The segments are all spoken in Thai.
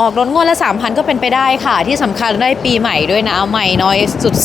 ออกรถงวดละ 3,000 ก็เป็นไปได้ค่ะ ที่สำคัญได้ปีใหม่ด้วยนะ ใหม่น้อย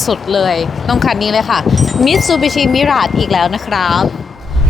สุดๆเลย ต้องคันนี้เลยค่ะ Mitsubishi Mirage อีกแล้วนะครับ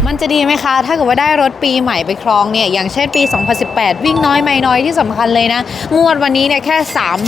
มันจะดีไหมคะ ถ้าเกิดว่าได้รถปีใหม่ไปครองเนี่ย อย่างเช่นปี 2018 วิ่งน้อยไม่น้อยที่สำคัญเลยนะ งวดวันนี้เนี่ยแค่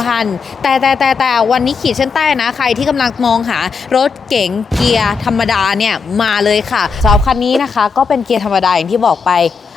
3,000 แต่แต่แต่แต่วันนี้ขีดเส้นใต้นะ ใครที่กำลังมองหารถเก๋งเกียร์ธรรมดาเนี่ย มาเลยค่ะสำหรับคันนี้นะคะ ก็เป็นเกียร์ธรรมดาอย่างที่บอกไป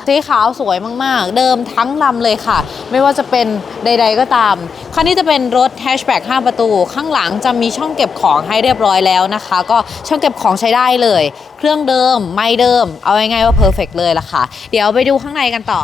สีขาวสวยมากๆ เดิมทั้งลำเลยค่ะ ไม่ว่าจะเป็นใด ๆก็ตาม คันนี้จะเป็นรถแฮชแบ็ก5ประตู ข้างหลังจะมีช่องเก็บของให้เรียบร้อยแล้วนะคะ ก็ช่องเก็บของใช้ได้เลย เครื่องเดิมไม่เดิม เอาง่ายๆว่าเพอร์เฟกเลยล่ะค่ะ เดี๋ยวไปดูข้างในกันต่อ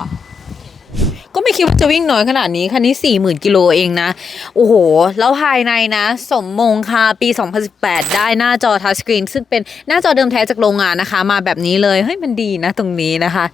ก็ไม่คิดว่าจะวิ่งน้อยขนาดนี้ คันนี้ 40,000 กิโลเองนะ โอ้โห แล้วภายในนะ สมมงคาปี 2018 ได้หน้าจอทัชสกรีนซึ่งเป็นหน้าจอเดิมแท้จากโรงงานนะคะ มาแบบนี้เลย เฮ้ย มันดีนะตรงนี้นะคะ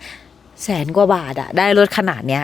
แสนกว่าบาทอะได้รถขนาดเนี้ย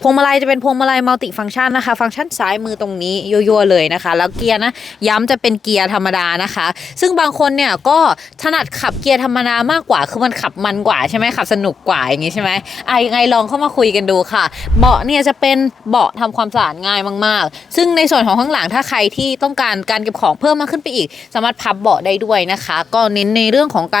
พวงมาลัยจะเป็นพวงมาลัยมัลติฟังก์ชันนะคะ ฟังก์ชันซ้ายมือตรงนี้ยั่วๆเลยนะคะ แล้วเกียร์นะย้ำจะเป็นเกียร์ธรรมดานะคะ ซึ่งบางคนเนี่ยก็ถนัดขับเกียร์ธรรมดามากกว่า คือมันขับมันกว่าใช่ไหมขับสนุกกว่าอย่างงี้ใช่ไหมอะยังไงลองเข้ามาคุยกันดูค่ะ เบาะเนี่ยจะเป็นเบาะทำความสะอาดง่ายมาก ๆ ซึ่งในส่วนของข้างหลังถ้าใครที่ต้องการการเก็บของเพิ่มมากขึ้นไปอีก สามารถพับเบาะได้ด้วยนะคะ ก็เน้นในเรื่องของกา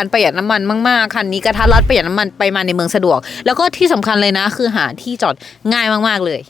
รประหยัดน้ำมันมากๆคันนี้กระทัดรัดประหยัดน้ำมันไปมาในเมืองสะดวก แล้วก็ที่สำคัญเลยนะ คือหาที่จอดง่ายายมาก ๆ เลย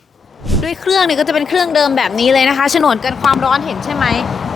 ด้วยเครื่องเนี่ยก็จะเป็นเครื่องเดิมแบบนี้เลยนะคะฉนวนกันความร้อนเห็นใช่ไหม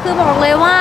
คือบอกเลยว่า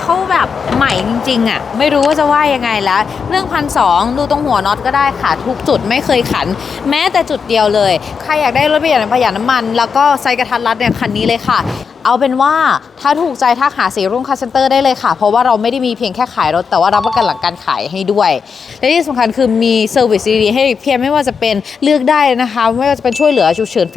เขาแบบใหม่จริงๆอะ่ะ ไม่รู้ว่าจะว่ายังไงแล้ว เรื่องพันสองดูตรงหัวน็อตก็ได้ค่ะ ทุกจุดไม่เคยขัน แม้แต่จุดเดียวเลย ใครอยากได้รถประหยัดประหยัดน้ำมัน แล้วก็ไซส์กระทัดรัดเนี่ยคันนี้เลยค่ะ เอาเป็นว่าถ้าถูกใจทักหาสีรุ่งคาเซนเตอร์ได้เลยค่ะ เพราะว่าเราไม่ได้มีเพียงแค่ขายรถ แต่ว่ารับประกันหลังการขายให้ด้วย และที่สำคัญคือมีเซอร์วิสดีๆให้เพียงไม่ว่าจะเป็นเลือกได้นะคะ ไม่ว่าจะเป็นช่วยเหลือฉุกเฉินฟ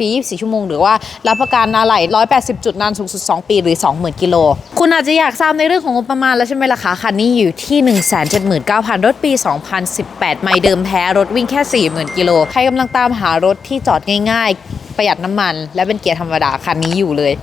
รี 24 ชั่วโมง หรือว่ารับประกันอะไหล่180 จุดนานสูงสุด 2 ปีหรือ 20,000 กิโล คุณอาจจะอยากทราบในเรื่องของงบประมาณแล้วใช่ไหมล่ะคะคันนี้อยู่ที่ 179,000 รถปี 2018 ไม่เดิมแท้รถวิ่งแค่ 40,000 กิโลใครกำลังตามหารถที่จอดง่ายๆประหยัดน้ำมัน และเป็นเกียร์ธรรมดาคันนี้อยู่เลย